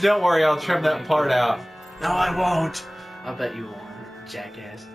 Don't worry, I'll trim that part out. No, I won't. I bet you won't, jackass.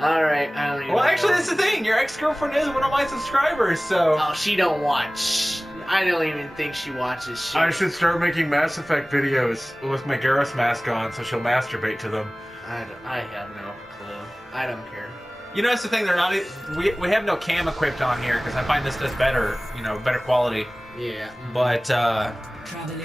Alright, I don't even Well, know. actually, that's the thing. Your ex-girlfriend is one of my subscribers, so... Oh, she don't watch. I don't even think she watches shit. I should start making Mass Effect videos with my Garrus mask on, so she'll masturbate to them. I, I have no clue. I don't care. You know, that's the thing. They're not. e- We, we have no cam equipped on here because I find this does better. You know, better quality. Yeah. But uh, Traveling to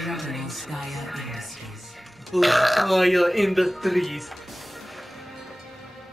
Skya Industries. Oh, you're in the trees.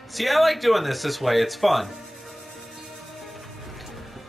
see, I like doing this this way. It's fun.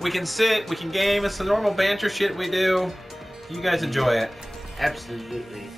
We can sit. We can game. It's the normal banter shit we do. You guys enjoy it. Absolutely.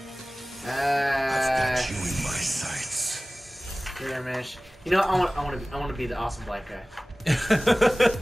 Uh, you in my sights. Skirmish. You know, I want, I want to, I want to be the awesome black guy.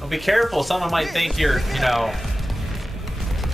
well, be careful. Someone might think you're, you know,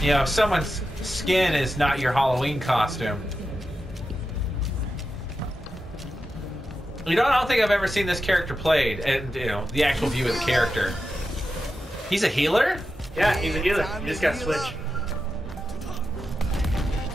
you know, someone's skin is not your Halloween costume. You know, I don't think I've ever seen this character played, and you know, the actual view of the character. He's a healer. Yeah, he's a healer. You just got to switch.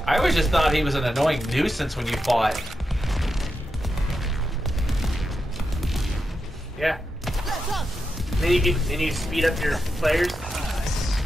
I always just thought he was an annoying nuisance when you fought. Yeah. Then you can, then you speed up your players.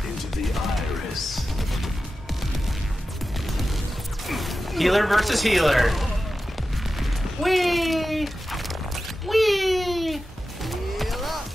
Into the iris. Healer versus healer. Wee, wee. Heal up.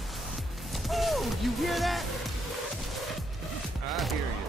Ooh, you hear that? I hear you.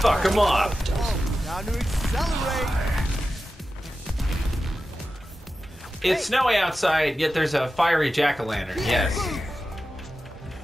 Fuck him up. Time to accelerate. It's snowy outside, yet there's a fiery jack-o'-lantern. Yes.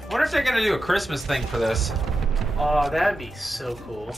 Wonder if they're gonna do a Christmas thing for this. Oh, that'd be so cool.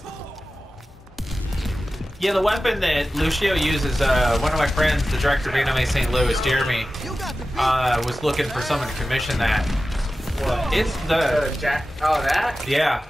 Yeah, the weapon that Lucio uses, uh, one of my friends, the director of Anime St. Louis, Jeremy, You got the beat. uh, was looking for someone to commission that. What? It's Uh, the, Jack. Oh, that. yeah,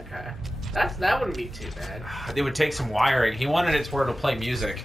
Okay. That's that wouldn't be too bad. it would take some wiring. He wanted it to where to play music.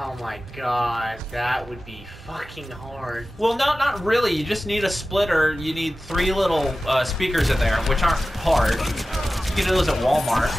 Oh my god, that would be fucking hard. Well, no, not really. You just need a splitter. You need three little uh, speakers in there, which aren't hard. You can do those at Walmart.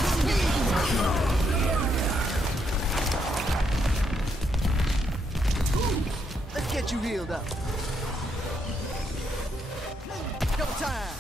Let's get you healed up. Double time.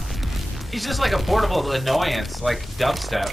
He's just like a portable annoyance, like dubstep.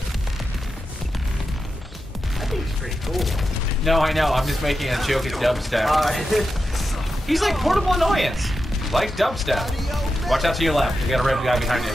I think it's pretty cool. No, I know. I'm just making a joke at dubstep. Uh, He's like portable annoyance, like dubstep. Watch out to your left. You got a red guy behind you.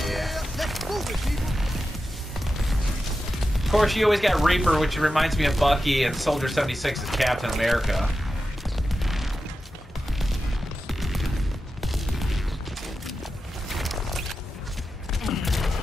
Let's move it, people. Of course, you always got Reaper, which reminds me of Bucky, and Soldier 76 is Captain America.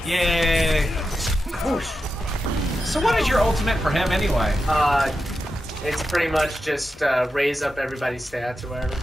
Yay! So what is your ultimate for him anyway? uh, it's pretty much just uh, raise up everybody's stats or whatever.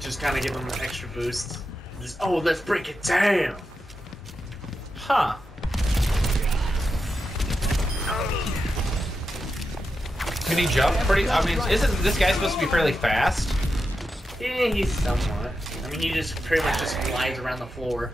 Just kind of give them an extra boost. Just, oh, let's break it down. Huh. Can he jump pretty? I mean, isn't this guy supposed to be fairly fast? Yeah, he's somewhat. I mean, he just pretty much just flies around the floor.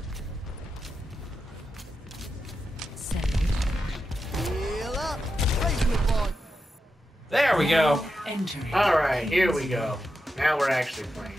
There we go. Entering. All right, here we go. Now we're actually playing.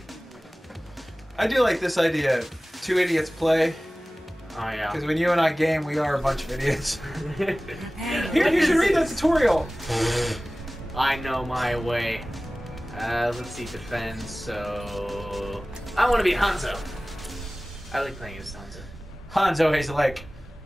I do like this idea. Two idiots play. Oh yeah. Because when you and I game, we are a bunch of idiots. Here, you should read the tutorial. I know my way. Uh, let's see, defend. So I want to be Hanzo. I like playing as Hanzo. Hanzo is like,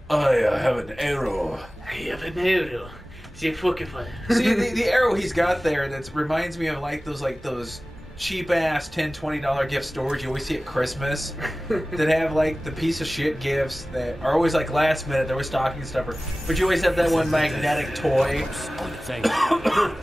I have an arrow. I have an arrow. See, fucking fun. See, the, the arrow he's got there that reminds me of like those like those cheap ass 10 20 dollar gift stores you always see at Christmas that have like the piece of shit gifts that are always like last minute. They're always stocking stuffer, but you always have that one magnetic toy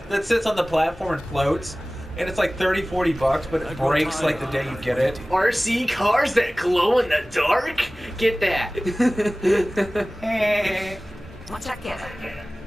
that sits on the platform and floats. And it's like 30, 40 bucks, but it breaks like the day you get it. RC cars that glow in the dark. Get that.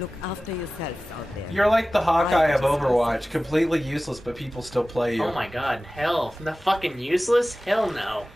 Look after yourselves out there. You're like the Hawkeye of Overwatch, completely useless, but people still play you. Oh my god, hell. The fucking useless? Hell no.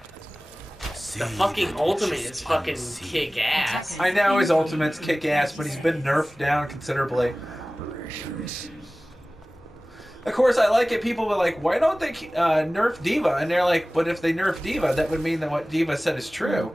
The fucking ultimate is fucking kick ass. I know his ultimate's kick ass, but he's been nerfed down considerably. Of course, I like it. People were like, "Why don't they uh, nerf D.Va?" And they're like, "But if they nerf D.Va, that would mean that what D.Va said is true."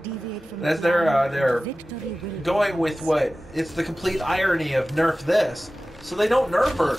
That's the their, uh, their victory will be Going with what? It's the complete irony of nerf this, so they don't nerf her.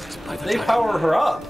They power her up.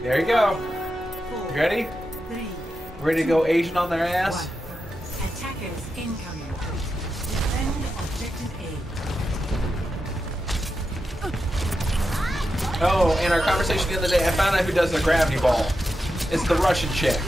There you go. You ready? Ready to go Asian on their ass? Attackers incoming. Oh, in our conversation the other day, I found out who does the gravity ball. It's the Russian chick.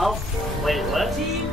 Oh, wait, what?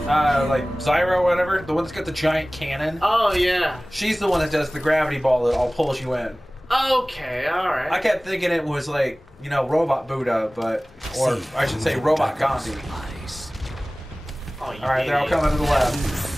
Uh, like Zyra or whatever, the one that's got the giant cannon. Oh, yeah. She's the one that does the gravity ball that all pulls you in. Okay, alright. I kept thinking it was like, you know, Robot Buddha, but, or I should say Robot Gandhi. Oh, Alright, they're all coming to the left.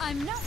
I'm not.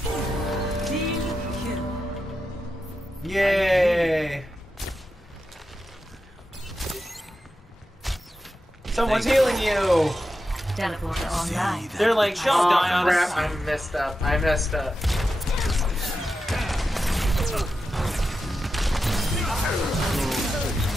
Team kill. Yay! Someone's healing you! Teleporter online. They're like, don't Oh, die on crap. I messed up. I messed up.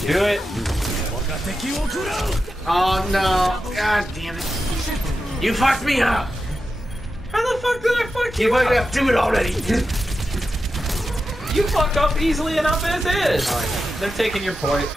Do it. Oh, no. God damn it. You fucked me up. How the fuck did I fuck You you fucked up? up. Do it already. You fuck up easily enough as is. They're taking your point.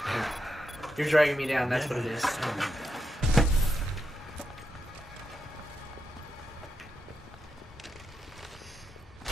You're dragging me down. That's what it is.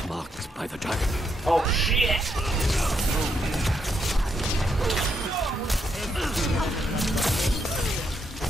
Marked by the dragon. Oh, shit.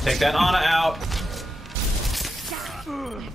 Take that Ana out.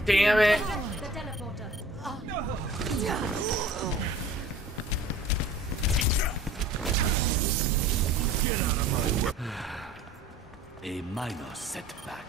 Damn it. A minor setback.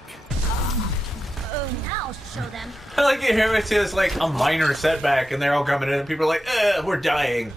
Now show them. I like it here. It's just like a minor setback, and they're all coming in, and people are like, "Uh, we're dying."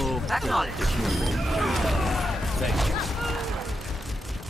No it. Thank you.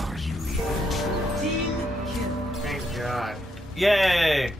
Are you Team. Thank God. Yay!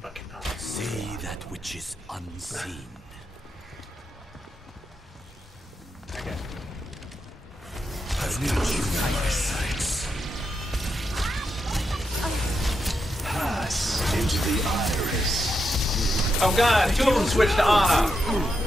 Fucking. See that which is unseen. I've need you my into the iris. Oh god, two of them to Ana.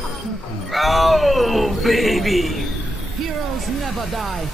Oh, baby. Heroes never die.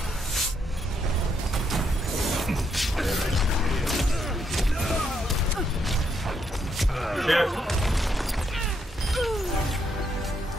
Shit.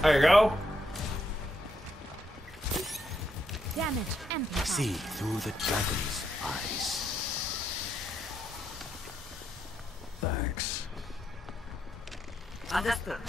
There you go. Damage amplified. See through the dragon's eyes. Thanks. Understood.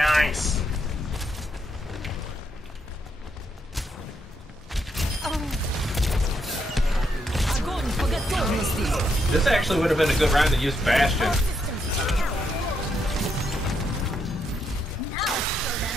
Nice. This actually would have been a good round to use Bastion.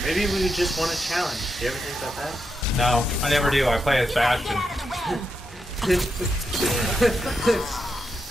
Maybe we just want a challenge. Do you ever think about that? No, I never do. I play as Bastion.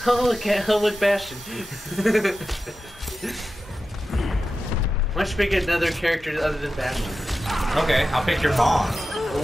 Oh look at oh look Bastion. Why don't you pick another character other than Bastion? Okay, I'll pick your mom.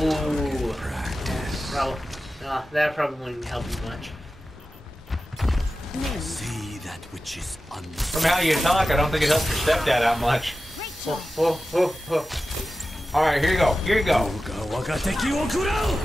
Ooh. Practice. Well, uh, that probably wouldn't help you much. See that which is From how you talk, I don't think it helps your stepdad out much. All right, here you go. Here you go. Thank you go.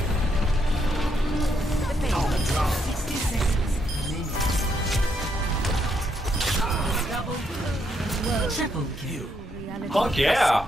Triple kill. Fuck yeah.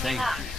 Thank you.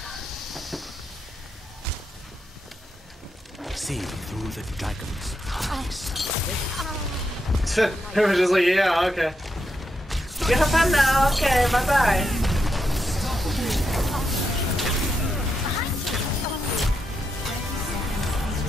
see through the dragon's it was just like, yeah, okay. You have fun now. Okay, bye bye.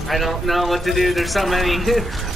I don't know what to do. There's so many.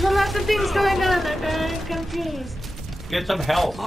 There's a lot of things going on. I'm very confused. Get some help. I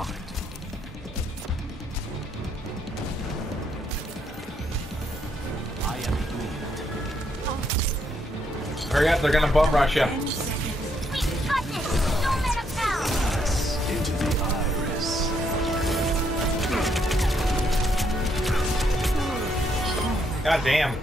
am doing Hurry up, they're gonna bum rush you. We got this. Don't let us down. Into the iris. God damn.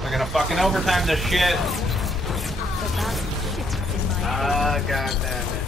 They're gonna fucking overtime this shit. God damn it.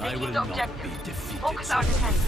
I will not be defeated. Focus our defense.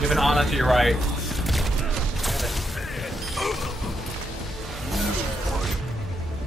Give an Ana to your right.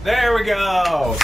There we go.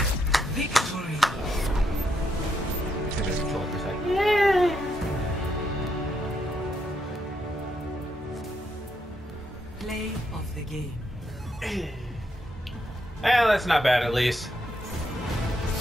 That's not bad at least.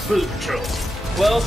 Food patrol. Well,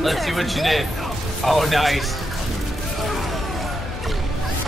let's see what you did. Oh, nice.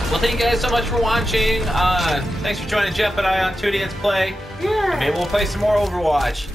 Well, thank you guys so much for watching. Uh, thanks for joining Jeff and I on 2D Let's Play. Yeah. Maybe we'll play some more Overwatch.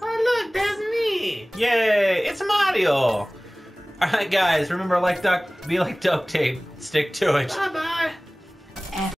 Oh look, that's me. Yay! It's Mario. All right, guys. Remember, like duck, be like duct tape. Stick to it. Bye bye.